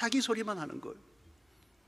자기 소리만 하는 거예요.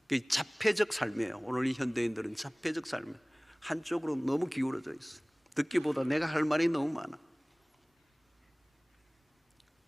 그 자폐적 삶이에요. 오늘 이 현대인들은 자폐적 삶이에요. 한쪽으로 너무 기울어져 있어. 듣기보다 내가 할 말이 너무 많아.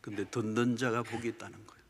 근데 듣는 자가 복이 있다는 거예요.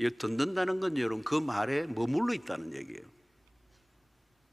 이 듣는다는 건 여러분 그 말에 머물러 있다는 얘기예요.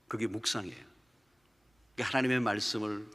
그게 묵상이에요. 그러니까 하나님의 말씀을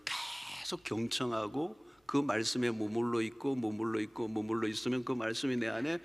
계속 경청하고 그 말씀에 머물러 있고 머물러 있고 머물러 있으면 그 말씀이 내 안에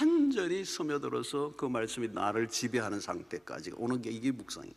완전히 스며들어서 그 말씀이 나를 지배하는 상태까지 오는 게 이게 묵상이에요.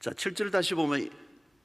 자, 7절 다시 보면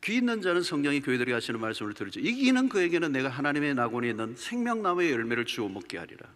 귀 있는 자는 성령이 교회들이 하시는 말씀을 들으죠. 이기는 그에게는 내가 하나님의 낙원에 있는 생명나무의 열매를 주워 먹게 하리라.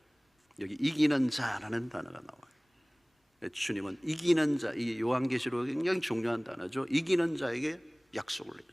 여기 이기는 자라는 단어가 나와요. 주님은 이기는 자, 이 요한계시록 굉장히 중요한 단어죠. 이기는 자에게 약속을 해요.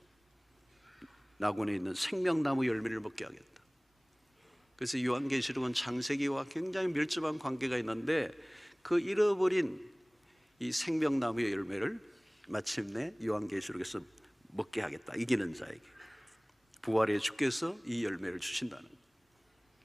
낙원에 있는 생명나무 열매를 먹게 하겠다. 그래서 요한계시록은 창세기와 굉장히 밀접한 관계가 있는데 그 잃어버린 이 생명나무의 열매를 마침내 요한계시록에서 먹게 하겠다. 이기는 자에게 부활의 주께서 이 열매를 주신다는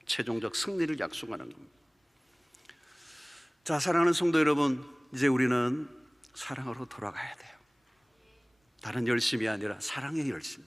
최종적 승리를 약속하는 겁니다. 자, 사랑하는 성도 여러분, 이제 우리는 사랑으로 돌아가야 돼요. 다른 열심이 아니라 사랑의 열심.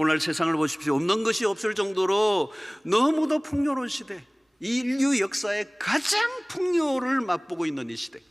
오늘 세상을 보십시오. 없는 것이 없을 정도로 너무도 풍요로운 시대. 이 인류 역사의 가장 풍요를 맛보고 있는 이 시대.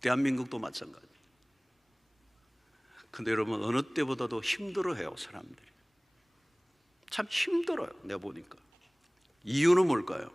대한민국도 마찬가지. 근데 여러분 어느 때보다도 힘들어해요 사람들이. 참 힘들어요. 내가 보니까. 이유는 뭘까요?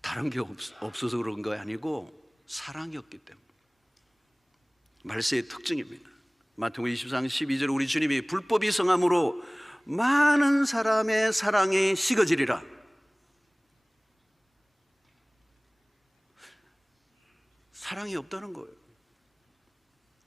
다른 게 없, 없어서 그런 거 아니고 사랑이 없기 때문에. 말세의 특징입니다. 마태복음 24장 12절 우리 주님이 불법이 성함으로 많은 사람의 사랑이 식어지리라. 사랑이 없다는 거예요.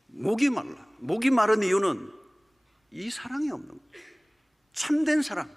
목이 말라. 목이 마른 이유는 이 사랑이 없는 거예요. 참된 사랑.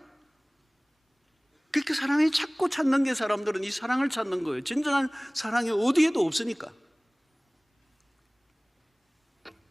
그렇게 사랑이 찾고 찾는 게 사람들은 이 사랑을 찾는 거예요. 진정한 사랑이 어디에도 없으니까.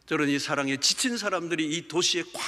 저는 이 사랑에 지친 사람들이 이 도시에 꽉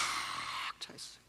차 있어요.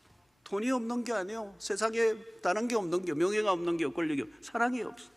돈이 없는 게 아니에요. 세상에 다른 게 없는 게 명예가 없는 게 권력이 없. 사랑이 없어.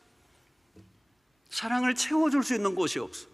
사랑을 채워줄 수 있는 곳이 없어.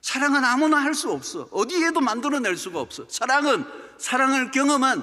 사랑은 아무나 할 수 없어. 어디에도 만들어낼 수가 없어. 사랑은 사랑을 경험한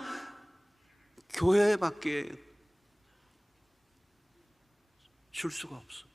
교회밖에 줄 수가 없어.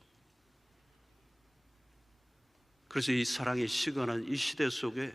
그래서 이 사랑이 시건한 이 시대 속에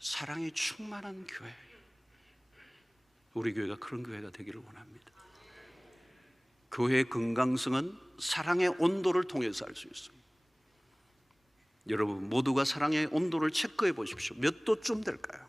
사랑이 충만한 교회. 우리 교회가 그런 교회가 되기를 원합니다. 교회의 건강성은 사랑의 온도를 통해서 알 수 있습니다. 여러분 모두가 사랑의 온도를 체크해 보십시오. 몇 도쯤 될까요?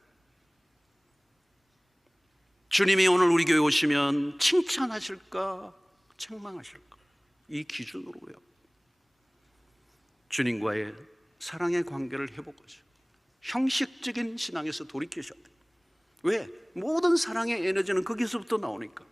주님이 오늘 우리 교회 오시면 칭찬하실까, 책망하실까? 이 기준으로요. 주님과의 사랑의 관계를 회복하죠. 형식적인 신앙에서 돌이키셔야 돼요. 왜? 모든 사랑의 에너지는 거기서부터 나오니까.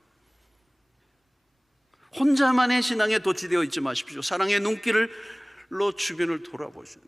혼자만의 신앙에 도취되어 있지 마십시오. 사랑의 눈길로 주변을 돌아보시는.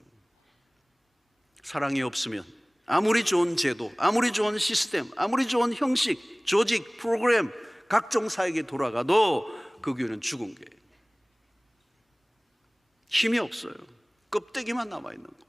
사랑이 없으면 아무리 좋은 제도, 아무리 좋은 시스템, 아무리 좋은 형식, 조직, 프로그램, 각종 사역에 돌아가도 그 교회는 죽은 거예요. 힘이 없어요. 껍데기만 남아 있는 거.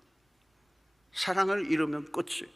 사랑을 잃으면 끝이에요.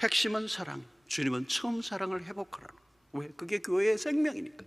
핵심은 사랑. 주님은 처음 사랑을 회복하라는 왜? 그게 교회의 생명이니까.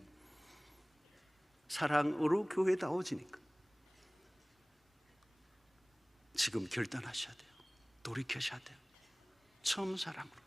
사랑으로 교회다워지니까. 지금 결단하셔야 돼요. 돌이켜셔야 돼요. 처음 사랑으로.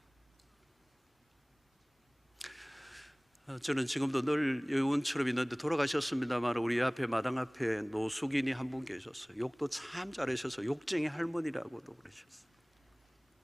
저는 지금도 늘 여운처럼 있는데 돌아가셨습니다만 우리 앞에 마당 앞에 노숙인이 한 분 계셨어요. 욕도 참 잘하셔서 욕쟁이 할머니라고도 그러셨어요.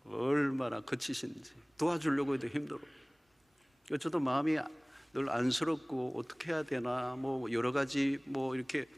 얼마나 거치신지 도와주려고 해도 힘들어. 저도 마음이 늘 안쓰럽고 어떻게 해야 되나 뭐 여러 가지 뭐 이렇게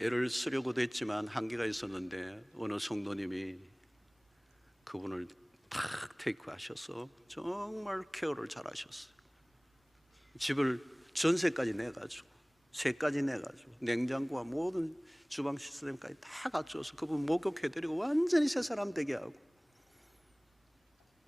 애를 쓰려고도 했지만 한계가 있었는데 어느 성도님이 그분을 탁 테이크 하셔서 정말 케어를 잘 하셨어요. 집을 전세까지 내가지고 세까지 내가지고 냉장고와 모든 주방 시스템까지 다 갖춰서 그분 목욕해드리고 완전히 새 사람 되게 하고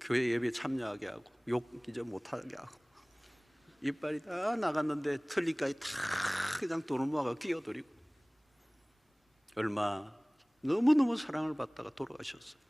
교회 예배 참여하게 하고 욕 이제 못하게 하고 이빨이 다 나갔는데 틀니까지 다 그냥 돈을 모아가 끼어들이고 얼마 너무너무 사랑을 받다가 돌아가셨어요.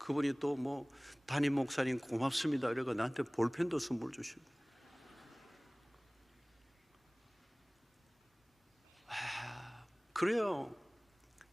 그분이 또 뭐 담임 목사님 고맙습니다 이러고 나한테 볼펜도 선물 주시고 아, 그래요.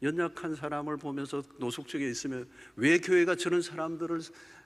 연약한 사람을 보면서 노숙적에 있으면 왜 교회가 저런 사람들을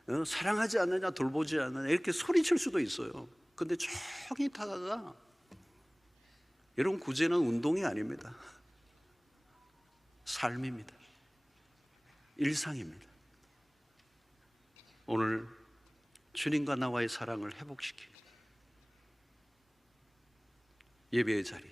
어, 사랑하지 않느냐 돌보지 않느냐 이렇게 소리칠 수도 있어요. 근데 조용히 타다가 여러분 구제는 운동이 아닙니다. 삶입니다. 일상입니다. 오늘 주님과 나와의 사랑을 회복시키고 예배의 자리,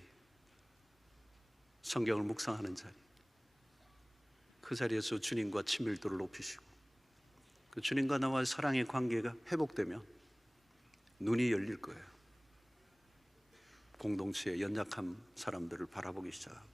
성경을 묵상하는 자리, 그 자리에서 주님과 친밀도를 높이시고 그 주님과 나와의 사랑의 관계가 회복되면 눈이 열릴 거예요. 공동체의 연약한 사람들을 바라보기 시작하고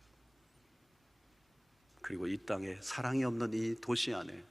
그리고 이 땅에 사랑이 없는 이 도시 안에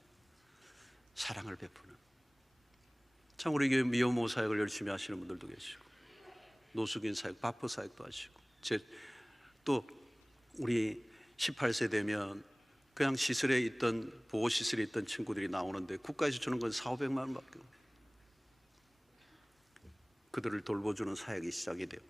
사랑을 베푸는 참 우리 교회 미혼모 사역을 열심히 하시는 분들도 계시고 노숙인 사역, 바프 사역도 하시고 제 또 우리 18세 되면 그냥 시설에 있던 보호 시설에 있던 친구들이 나오는데 국가에서 주는 건 4, 500만 원밖에. 그들을 돌보주는 사역이 시작이 돼요.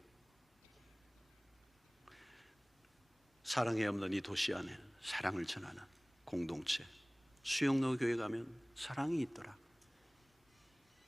사랑이 없는 이 도시 안에 사랑을 전하는 공동체 수영로 교회 가면 사랑이 있더라.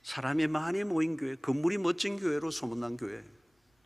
사람이 많이 모인 교회, 건물이 멋진 교회로 소문난 교회,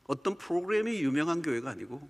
어떤 프로그램이 유명한 교회가 아니고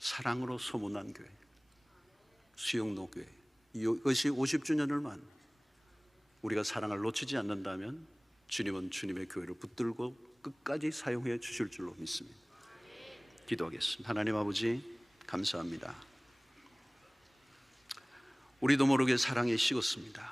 사랑으로 소문난 교회, 수영로 교회. 이것이 50주년을 만 우리가 사랑을 놓치지 않는다면 주님은 주님의 교회를 붙들고 끝까지 사용해 주실 줄로 믿습니다. 기도하겠습니다. 하나님 아버지 감사합니다. 우리도 모르게 사랑에 식었습니다.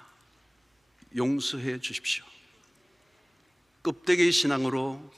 용서해 주십시오. 껍데기 신앙으로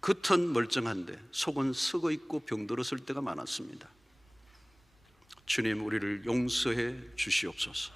겉은 멀쩡한데 속은 썩어 있고 병들었을 때가 많았습니다. 주님 우리를 용서해 주시옵소서.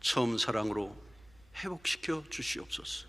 처음 사랑으로 회복시켜 주시옵소서.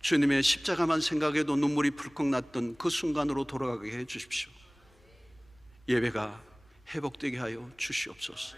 주님의 십자가만 생각해도 눈물이 풀컥 났던 그 순간으로 돌아가게 해 주십시오. 예배가 회복되게 하여 주시옵소서.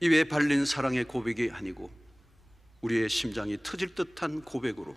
입에 발린 사랑의 고백이 아니고 우리의 심장이 터질 듯한 고백으로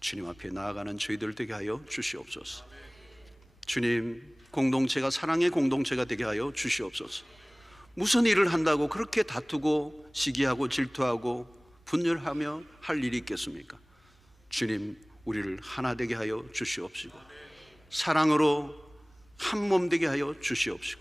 주님 앞에 나아가는 저희들 되게 하여 주시옵소서. 주님, 공동체가 사랑의 공동체가 되게 하여 주시옵소서. 무슨 일을 한다고 그렇게 다투고 시기하고 질투하고 분열하며 할 일이 있겠습니까? 주님, 우리를 하나 되게 하여 주시옵시고 사랑으로 한 몸 되게 하여 주시옵시고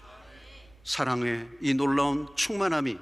사랑의 이 놀라운 충만함이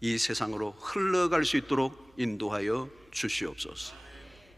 이 세상으로 흘러갈 수 있도록 인도하여 주시옵소서.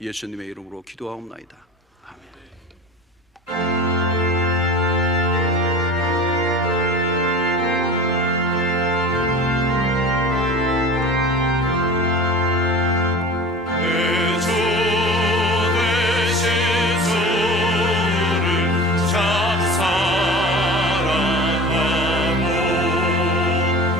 예수님의 이름으로 기도하옵나이다.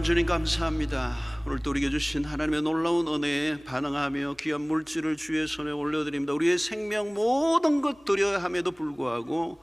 사랑하는 주님 감사합니다. 오늘 또 우리에게 주신 하나님의 놀라운 은혜에 반응하며 귀한 물질을 주의 손에 올려드립니다. 우리의 생명 모든 것 드려야 함에도 불구하고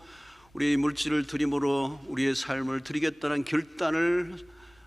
우리의 이 물질을 드림으로 우리의 삶을 드리겠다는 결단을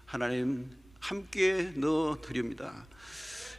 하나님 함께 넣어 드립니다.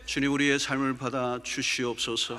주님 우리의 삶을 받아 주시옵소서.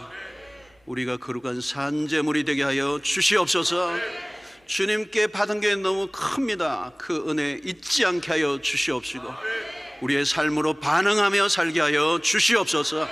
우리가 거룩한 산재물이 되게 하여 주시옵소서. 주님께 받은 게 너무 큽니다. 그 은혜 잊지 않게 하여 주시옵시고 우리의 삶으로 반응하며 살게 하여 주시옵소서.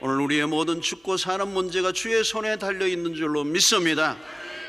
오늘 우리의 모든 죽고 사는 문제가 주의 손에 달려 있는 줄로 믿습니다.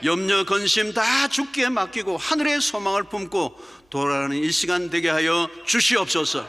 염려 근심 다 주께 맡기고 하늘의 소망을 품고 돌아가는 이 시간 되게 하여 주시옵소서.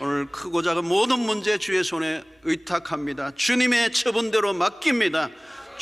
오늘 크고 작은 모든 문제 주의 손에 의탁합니다. 주님의 처분대로 맡깁니다.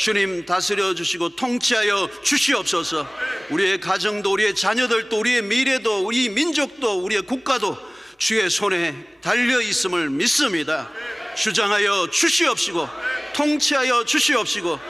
주님 다스려 주시고 통치하여 주시옵소서. 우리의 가정도 우리의 자녀들도 우리의 미래도 우리 민족도 우리의 국가도 주의 손에 달려 있음을 믿습니다. 주장하여 주시옵시고 통치하여 주시옵시고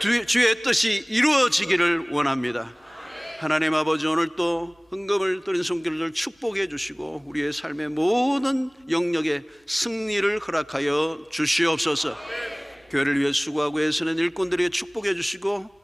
주- 주의 뜻이 이루어지기를 원합니다. 하나님 아버지 오늘 또 헌금을 드린 손길을 축복해 주시고 우리의 삶의 모든 영역에 승리를 허락하여 주시옵소서. 교회를 위해 수고하고 애쓰는 일꾼들에게 축복해 주시고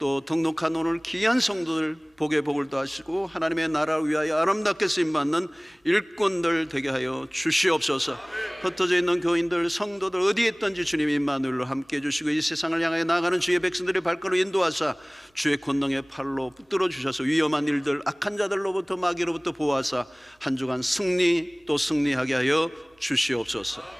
또 등록한 오늘 귀한 성도들 복의 복을 더하시고 하나님의 나라를 위하여 아름답게 쓰임 받는 일꾼들 되게 하여 주시옵소서. 흩어져 있는 교인들 성도들 어디에 있든지 주님 임마누엘로 함께 해 주시고 이 세상을 향하여 나가는 주의 백성들의 발걸음 인도하사 주의 권능의 팔로 붙들어 주셔서 위험한 일들 악한 자들로부터 마귀로부터 보호하사 한 주간 승리 또 승리하게 하여 주시옵소서.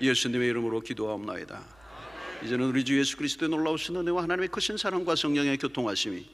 예수님의 이름으로 기도하옵나이다. 이제는 우리 주 예수 그리스도의 놀라우신 은혜와 하나님의 크신 사랑과 성령의 교통하심이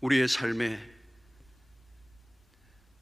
우리의 삶에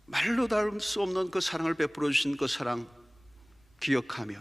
말로 다룰 수 없는 그 사랑을 베풀어 주신 그 사랑 기억하며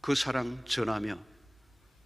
그 사랑 전하며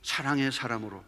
사랑의 사람으로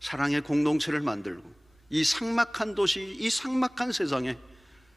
사랑의 공동체를 만들고 이 삭막한 도시 이 삭막한 세상에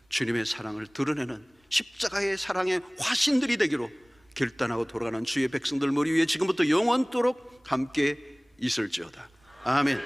주님의 사랑을 드러내는 십자가의 사랑의 화신들이 되기로 결단하고 돌아가는 주의 백성들 머리 위에 지금부터 영원토록 함께 있을지어다. 아멘.